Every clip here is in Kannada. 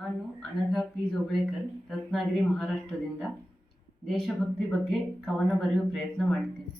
ನಾನು ಅನಘಾ ಪಿ. ಜೋಗಳೇಕರ್, ರತ್ನಗಿರಿ, ಮಹಾರಾಷ್ಟ್ರದಿಂದ ದೇಶಭಕ್ತಿ ಬಗ್ಗೆ ಕವನ ಬರೆಯುವ ಪ್ರಯತ್ನ ಮಾಡ್ತೀನಿ.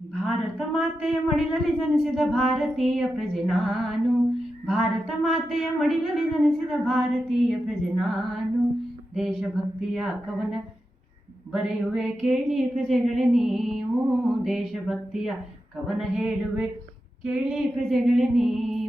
ಭಾರತ ಮಾತೆಯ ಮಡಿಲಲ್ಲಿ ಜನಿಸಿದ ಭಾರತೀಯ ಪ್ರಜೆ ನಾನು. ಭಾರತ ಮಾತೆಯ ಮಡಿಲಲ್ಲಿ ಜನಿಸಿದ ಭಾರತೀಯ ಪ್ರಜೆ ನಾನು. ದೇಶಭಕ್ತಿಯ ಕವನ ಬರೆಯುವೆ, ಕೇಳಿ ಪ್ರಜೆಗಳೇ ನೀವು. ದೇಶಭಕ್ತಿಯ ಕವನ ಹೇಳುವೆ, ಕೇಳಿ ಪ್ರಜೆಗಳೇ ನೀವು.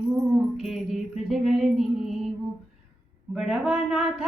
ಕೇಳಿ ಪ್ರಜೆಗಳೇ ನೀವು. ಬಡವನಾಥ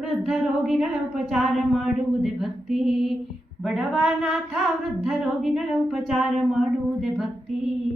ವೃದ್ಧ ರೋಗಿಗಳ ಉಪಚಾರ ಮಾಡುವುದೇ ಭಕ್ತಿ. ಬಡವನಾಥ ವೃದ್ಧ ರೋಗಿಗಳ ಉಪಚಾರ ಮಾಡುವುದೇ ಭಕ್ತಿ.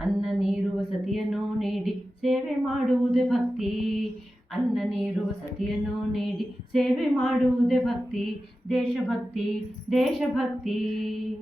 ಅನ್ನ, ನೀರು, ವಸತಿಯನ್ನು ನೀಡಿ ಸೇವೆ ಮಾಡುವುದೇ ಭಕ್ತಿ. ಅನ್ನ, ನೀರು, ವಸತಿಯನ್ನು ನೀಡಿ ಸೇವೆ ಮಾಡುವುದೇ ಭಕ್ತಿ. ದೇಶಭಕ್ತಿ ದೇಶಭಕ್ತಿ.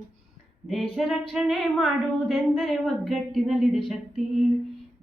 ದೇಶ ರಕ್ಷಣೆ ಮಾಡುವುದೆಂದರೆ ಒಗ್ಗಟ್ಟಿನಲ್ಲಿದೆ ಶಕ್ತಿ.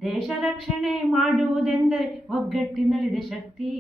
ದೇಶ ರಕ್ಷಣೆ ಮಾಡುವುದೆಂದರೆ ಒಗ್ಗಟ್ಟಿನಲ್ಲಿದೆ ಶಕ್ತಿ.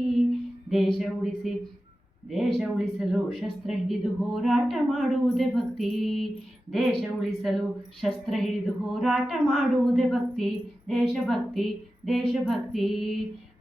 ದೇಶ ಉಳಿಸಿ, ದೇಶ ಉಳಿಸಲು ಶಸ್ತ್ರ ಹಿಡಿದು ಹೋರಾಟ ಮಾಡುವುದೇ ಭಕ್ತಿ. ದೇಶ ಉಳಿಸಲು ಶಸ್ತ್ರ ಹಿಡಿದು ಹೋರಾಟ ಮಾಡುವುದೇ ಭಕ್ತಿ. ದೇಶಭಕ್ತಿ ದೇಶಭಕ್ತಿ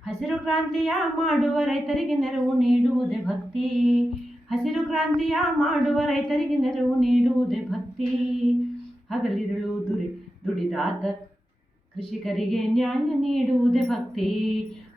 ಹಸಿರು ಕ್ರಾಂತಿಯ ಮಾಡುವ ರೈತರಿಗೆ ನೆರವು ನೀಡುವುದೇ ಭಕ್ತಿ. ಹಸಿರು ಕ್ರಾಂತಿಯ ಮಾಡುವ ರೈತರಿಗೆ ನೆರವು ನೀಡುವುದೇ ಭಕ್ತಿ. ಹಗಲಿರುಳು ದುರಿ, ದುಡಿದಾತ ಕೃಷಿಕರಿಗೆ ನ್ಯಾಯ ನೀಡುವುದೇ ಭಕ್ತಿ.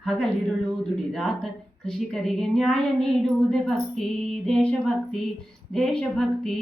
ಹಗಲಿರುಳು ದುಡಿದಾತ ಕೃಷಿಕರಿಗೆ ನ್ಯಾಯ ನೀಡುವುದೇ ಭಕ್ತಿ. ದೇಶಭಕ್ತಿ ದೇಶಭಕ್ತಿ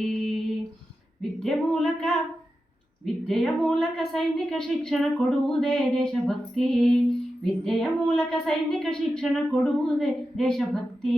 ವಿದ್ಯೆ ಮೂಲಕ, ವಿದ್ಯೆಯ ಮೂಲಕ ಸೈನಿಕ ಶಿಕ್ಷಣ ಕೊಡುವುದೇ ದೇಶಭಕ್ತಿ ವಿದ್ಯೆಯ ಮೂಲಕ ಸೈನಿಕ ಶಿಕ್ಷಣ ಕೊಡುವುದೇ ದೇಶಭಕ್ತಿ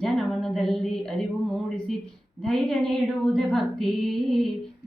ಜನಮನದಲ್ಲಿ ಅರಿವು ಮೂಡಿಸಿ ಧೈರ್ಯ ನೀಡುವುದೇ ಭಕ್ತಿ.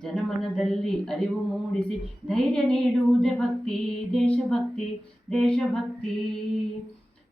ಜನಮನದಲ್ಲಿ ಅರಿವು ಮೂಡಿಸಿ ಧೈರ್ಯ ನೀಡುವುದೇ ಭಕ್ತಿ. ದೇಶಭಕ್ತಿ ದೇಶಭಕ್ತಿ.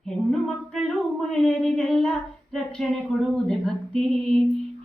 ಹೆಣ್ಣು ಮಕ್ಕಳು ಮಹಿಳೆಯರಿಗೆಲ್ಲ ರಕ್ಷಣೆ ಕೊಡುವುದೇ ಭಕ್ತಿ.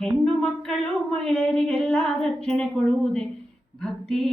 ಹೆಣ್ಣು ಮಕ್ಕಳು ಮಹಿಳೆಯರಿಗೆಲ್ಲ ರಕ್ಷಣೆ ಕೊಡುವುದೇ ಭಕ್ತಿ.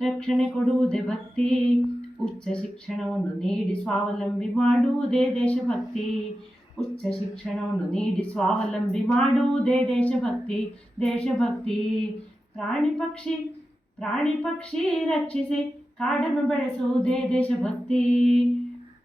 ರಕ್ಷಣೆ ಕೊಡುವುದೇ ಭಕ್ತಿ. ಉಚ್ಚ ಶಿಕ್ಷಣವನ್ನು ನೀಡಿ ಸ್ವಾವಲಂಬಿ ಮಾಡುವುದೇ ದೇಶಭಕ್ತಿ. ಉಚ್ಚ ಶಿಕ್ಷಣವನ್ನು ನೀಡಿ ಸ್ವಾವಲಂಬಿ ಮಾಡುವುದೇ ದೇಶಭಕ್ತಿ ದೇಶಭಕ್ತಿ. ಪ್ರಾಣಿ ಪಕ್ಷಿ ಪ್ರಾಣಿ ಪಕ್ಷಿ ರಕ್ಷಿಸಿ ಕಾಡನ್ನು ಬೆಳೆಸುವುದೇ ದೇಶಭಕ್ತಿ.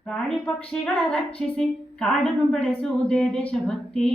ಪ್ರಾಣಿ ಪಕ್ಷಿಗಳ ರಕ್ಷಿಸಿ ಕಾಡನ್ನು ಬೆಳೆಸುವುದೇ ದೇಶಭಕ್ತಿ.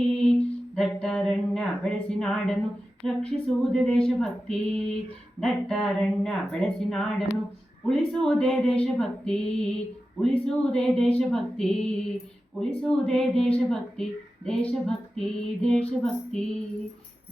ದಟ್ಟಾರಣ್ಯ ಬೆಳೆಸಿ ನಾಡನ್ನು ರಕ್ಷಿಸುವುದೇ ದೇಶಭಕ್ತಿ. ದಟ್ಟಾರಣ್ಯ ಬೆಳೆಸಿ ನಾಡನ್ನು ಉಳಿಸುವುದೇ ದೇಶಭಕ್ತಿ. ಉಳಿಸುವುದೇ ದೇಶಭಕ್ತಿ. ಉಳಿಸುವುದೇ ದೇಶಭಕ್ತಿ ದೇಶಭಕ್ತಿ ದೇಶಭಕ್ತಿ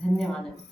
ಧನ್ಯವಾದಗಳು